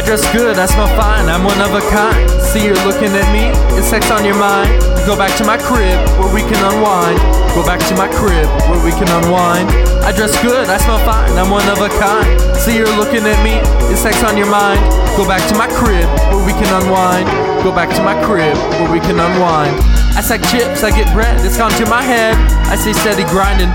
I dress good, I smell fine, I'm one of a kind. See you're looking at me, is sex on your mind? Go back to my crib where we can unwind. Go back to my crib where we can unwind. I dress good, I smell fine, I'm one of a kind. See you're looking at me, is sex on your mind? Go back to my crib where we can unwind. Go back to my crib where we can unwind. I sack chips, I get bread, it's gone to my head. I stay steady grinding,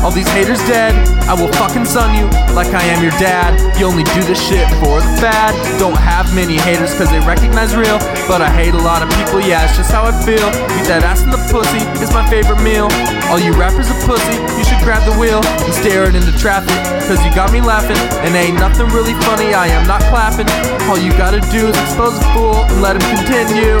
all these haters dead. I will fucking son you like I am your dad. You only do this shit for the fad. Don't have many haters cause they recognize real. But I hate a lot of people, yeah, it's just how I feel. Eat that ass in the pussy, it's my favorite meal. All you rappers are pussy, you should grab the wheel and stare it into traffic. Cause you got me laughing, and ain't nothing really funny, I am not clapping. All you gotta do is expose a fool and let him continue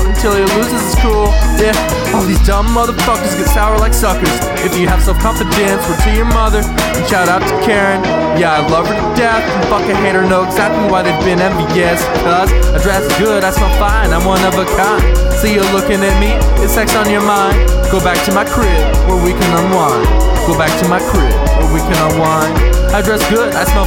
until he loses his cool. Yeah, all these dumb motherfuckers get sour like suckers. If you have self confidence, we're to your mother. And shout out to Karen. Yeah, I love her to death. And fuck a hater, know exactly why they've been envious. Cause I dress good, I smell fine, I'm one of a kind. See you looking at me, it's sex on your mind. Go back to my crib where we can unwind. Go back to my crib where we can unwind. I dress good, I smell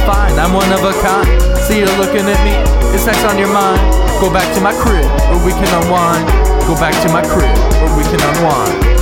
fine, I'm one of a kind. See you looking at me, it's sex on your mind. Go back to my crib where we can unwind. Go back to my crib where we can unwind.